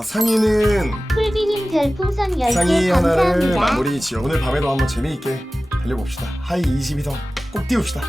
자 상의는 쿨비님 별풍선 10개 상의 하나를 감사합니다. 마무리 지어. 오늘 밤에도 한번 재미있게 달려봅시다. 하이 22성 꼭 띄웁시다.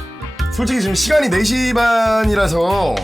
솔직히 지금 시간이 4시 반이라서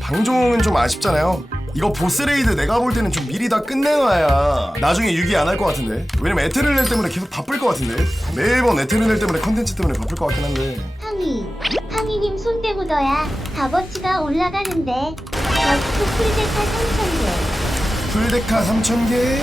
방종은 좀 아쉽잖아요. 이거 보스레이드 내가 볼 때는 좀 미리 다 끝내놔야 나중에 유기 안 할 것 같은데. 왜냐면 에테르넬 때문에 계속 바쁠 것 같은데. 매번 에테르넬 때문에 컨텐츠 때문에 바쁠 것 같긴 한데. 항이 항이님 손대 묻어야 값어치가 올라가는데. 저스트 풀데카 3000개 풀데카 3000개?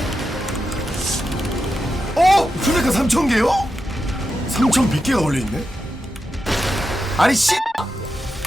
어? 풀데카 3000개요? 3000 빗개가 걸려있네? 아니 씨!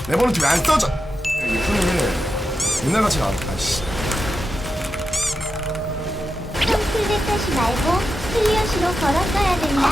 레버넌트 왜안 써져! 이게 푸는 옛날같이 안 아씨. 형 풀데카시 말고 클리어시로 걸었어야 된다.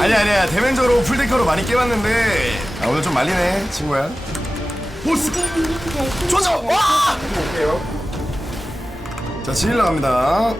아니 아니야. 대면적으로 풀데카로 많이 깨봤는데. 아 오늘 좀 말리네 친구야. 보스 조져! 10개 와! 볼게요 자 진일라 갑니다.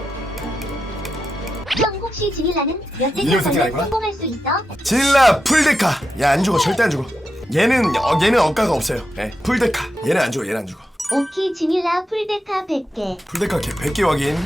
형 혹시 지닐라는 몇 대가? 성공할 수 있어? 진일라 풀데카. 야 안 죽어 절대 안 죽어. 얘는 어, 얘는 억가가 없어요. 예 풀데카. 얘는 안 죽어 얘는 안 죽어. 오키 지닐라 풀데카 100개. 풀데카 개 100개 확인.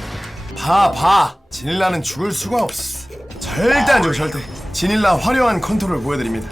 봐 봐. 진일라는 죽을 수가 없어. 절대 안 죽어 절대. 진일라 화려한 컨트롤 보여드립니다.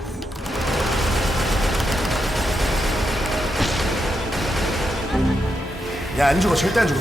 야 안 죽어 절대 안 죽어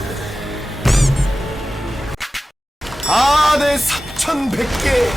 아네 3100개.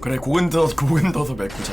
그래 고근 더 고근 더서 메꾸자.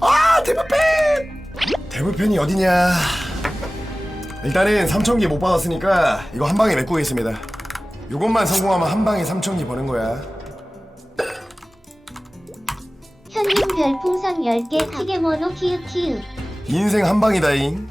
아 대부팬! 대부팬이 어디냐? 일단은 3,000개 못 받았으니까 이거 한 방에 메꾸겠습니다. 요것만 성공하면 한 방에 3,000개 버는 거야. 현님 별풍선 10개 키게모노 키읔키읔 인생 한 방이다잉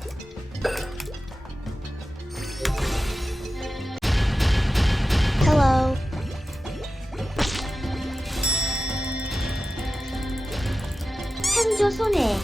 창조 손해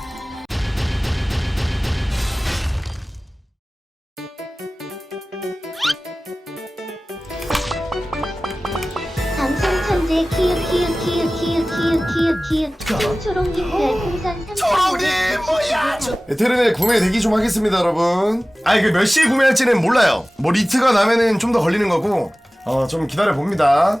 방송 천재 키읔 키읔 키읔 키읔 키읔 키읔 키읔 초롱님 별풍선 3 초롱님 뭐야? 에테르넬 구매 대기 좀 하겠습니다 여러분. 아니 그 몇 시에 구매할지는 몰라요. 뭐 리트가 나면은 좀 더 걸리는 거고 어 좀 기다려 봅니다.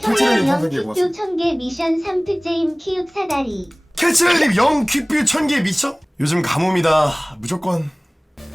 캐치레님 형님 선택해 0 보세요 큐 1000개 미션 3트제임 키읔 사다리. 캐치레님 0 퀴뷰 1000개 미쳐? 요즘 가뭄이다. 무조건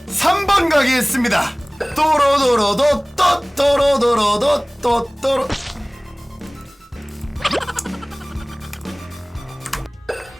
3번 가겠습니다. 또로도로도 또또로도로도 또또로.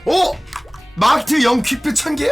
오! 마트 0 퀴뷰 1000개요?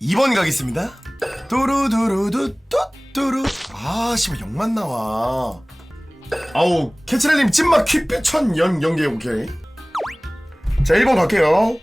2번 가겠습니다. 또루두루두 또뚜루 아 씨발 0만 나와 아우 캐치레님 찐막 1000 0 0개 오케이. 자 1번 갈게요.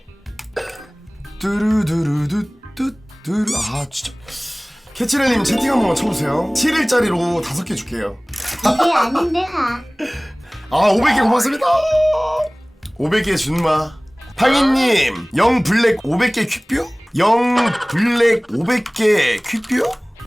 뚜루두루두 뚜뚜루 아 진짜. 캐치레님 채팅 한 번만 쳐보세요. 7일짜리로 5개 줄게요. 이게 아닌데 하 아 500개 고맙습니다. 500개 준마. 황인님 0 블랙 500개 퀴뷰? 0 블랙 500개 퀴뷰?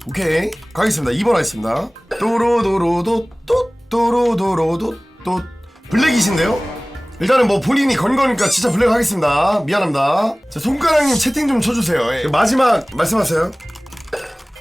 오케이. 가겠습니다. 2번 하겠습니다. 또로도로도 또 또로도로도 또 블랙이신데요? 일단은 뭐 본인이 건 거니까 진짜 블랙 하겠습니다. 미안합니다. 자 손가락님 채팅 좀 쳐주세요. 예. 마지막 말씀하세요.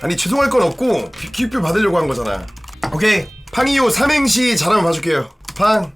아니 죄송할 건 없고 퀴- 퀴뷰 받으려고 한 거잖아 오케이. 팡이요 삼행시 잘하면 봐줄게요. 팡.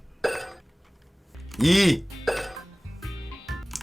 이,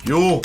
요, 오.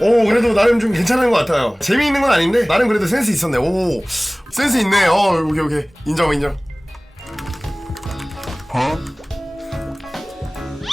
오, 그래도 나름 좀 괜찮은 것 같아요. 재미있는 건 아닌데, 나름 그래도 센스 있었네. 오, 센스 있네. 어, 오케이, 오케이. 인정, 인정.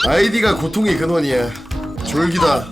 아이디가 고통의 근원이야. 졸기다.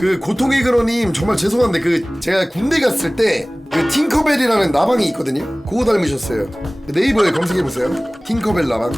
그 고통의 근원님 정말 죄송한데 그 제가 군대 갔을 때 그 팅커벨이라는 나방이 있거든요. 그거 닮으셨어요. 네이버에 검색해 보세요. 팅커벨 나방.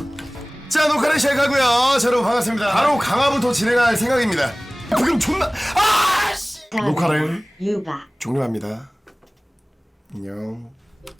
자 녹화를 시작하고요. 자, 여러분 반갑습니다. 바로 강화부터 진행할 생각입니다. 지금 존나 아 씨. 녹화를 유바 종료합니다. 안녕.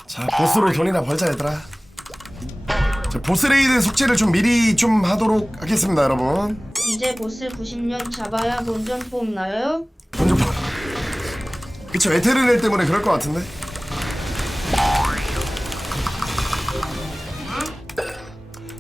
자 보스로 돈이나 벌자 얘들아. 자 보스 레이드 숙제를 좀 미리 좀 하도록 하겠습니다, 여러분. 이제 보스 90년 잡아야 본전 뽑나요? 먼저 봐. 그쵸 에테르넬 때문에 그럴 것 같은데.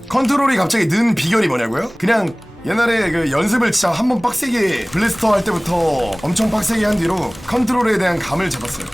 컨트롤이 갑자기 는 비결이 뭐냐고요? 그냥 옛날에 그 연습을 진짜 한 번 빡세게 블래스터 할 때부터 엄청 빡세게 한 뒤로 컨트롤에 대한 감을 잡았어요.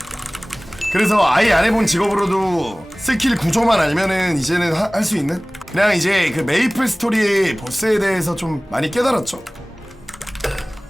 그래서 아예 안 해본 직업으로도 스킬 구조만 알면은 이제는 할 수 있는 그냥 이제 그 메이플 스토리의 보스에 대해서 좀 많이 깨달았죠.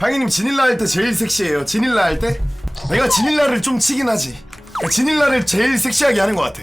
방해님 지닐라 할 때 제일 섹시해요. 지닐라 할 때? 내가 지닐라를 좀 치긴 하지. 그러니까 지닐라를 제일 섹시하게 하는 것 같아.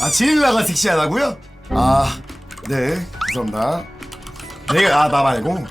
아 지닐라가 섹시하다고요? 아, 네 죄송합니다. 내가 아 나 말고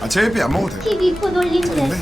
아 제이피 안 먹어도 돼. TV 포돌림들 근데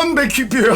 1100 퀵뷰요.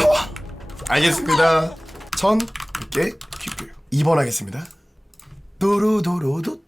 알겠습니다. 1100개 퀵뷰. 2번 하겠습니다. 도로도로도뚜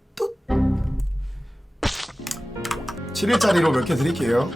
7일짜리로 몇 개 드릴게요.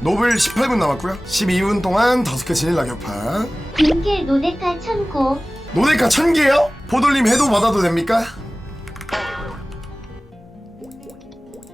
노블 18분 남았고요. 12분 동안 5개 진일 낙엽판 빙길 노데카 천고. 노데카 1000개요? 보돌님 해도 받아도 됩니까?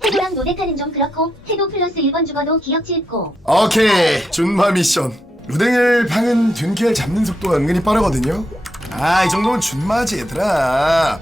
태도랑 노데카는 좀 그렇고 태도 플러스 1번 죽어도 기억 지고 오케이. 준마 미션. 루댕을 방은 둔켈 잡는 속도가 은근히 빠르거든요. 아 이 정도면 준마지 얘들아.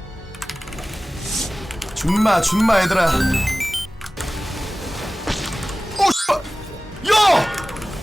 준마 준마 얘들아. 어 X발. 야!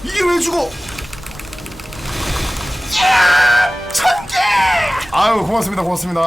이게 왜 죽어? 야! 천개! 아유 고맙습니다 고맙습니다.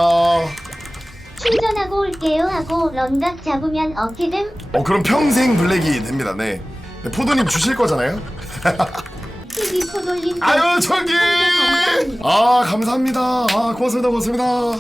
충전하고 올게요 하고 런각 잡으면 어케든 어 그럼 평생 블랙이 됩니다. 네. 네, 포도님 주실 거잖아요 아유 저기. 아 감사합니다. 아 고맙습니다 고맙습니다. 오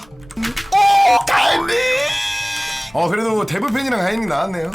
가인님! 어 그래도 데브 팬이랑 가인님 나왔네요.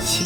시-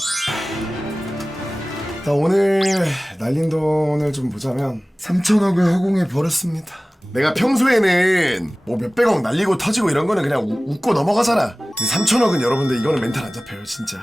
자 오늘 날린 돈을 좀 보자면 3천억을 허공에 버렸습니다 내가 평소에는 뭐 몇백억 날리고 터지고 이런 거는 그냥 우- 웃고 넘어가잖아. 3천억은 여러분들 이거는 멘탈 안 잡혀요 진짜.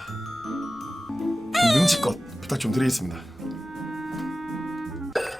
좀 눈치껏 부탁 좀 드리겠습니다.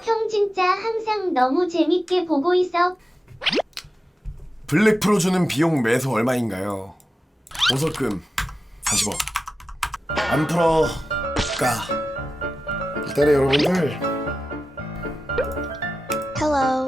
형 진짜 항상 너무 재밌게 보고 있어. 블랙 풀어주는 비용 매소 얼마인가요? 보석금 40억. 안 풀어 가. 일단은 여러분들. Hello.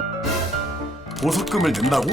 보석금을 낸다고?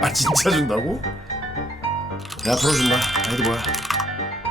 아 진짜 준다고? 야 풀어준다 아이디 뭐야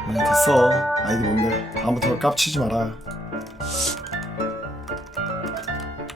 네 됐어 아이디 뭔데 다음부터 깝치지 마라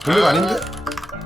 블랙 아닌데?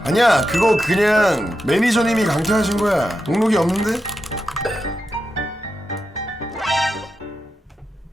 아니야 그거 그냥 매니저님이 강퇴하신 거야 목록이 없는데?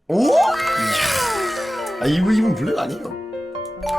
오? 이야 아 이분 이분 블랙 아니에요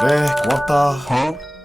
그래 고맙다 일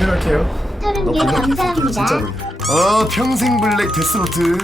단 블랙할게요 서른 개 감사합니다. 어 평생 블랙 데스노트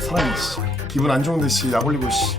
사람이 씨 기분 안 좋은데 씨약 올리고 씨.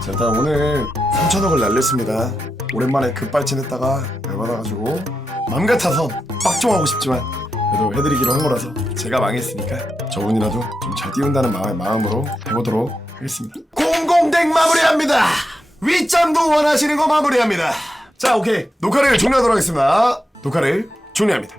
자 일단 오늘 3천억을 날렸습니다. 오랜만에 급발진했다가 열받아가지고 맘 같아서 빡종하고 싶지만 그래도 해드리기로 한 거라서 제가 망했으니까 저분이라도 좀 잘 띄운다는 마음, 마음으로 해보도록 하겠습니다. 공공댕 마무리합니다. 위점도 원하시는 거 마무리합니다. 자 오케이 녹화를 종료하도록 하겠습니다. 녹화를 종료합니다.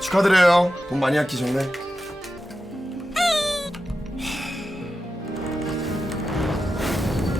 축하드려요. 돈 많이 아끼셨네.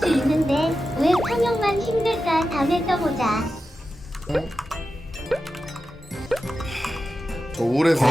수 있는데 왜 탕형만 힘들까 다음에 떠보자 저 우울해서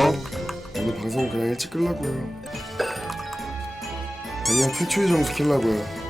오늘 방송 그냥 일찍 끌라고요. 아니요 최초의 점수 킬라고요.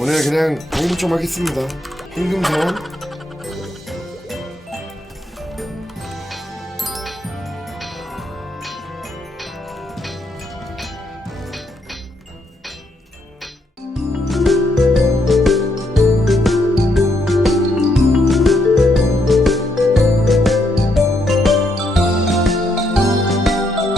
오늘 그냥 공부 좀 하겠습니다. 황금사원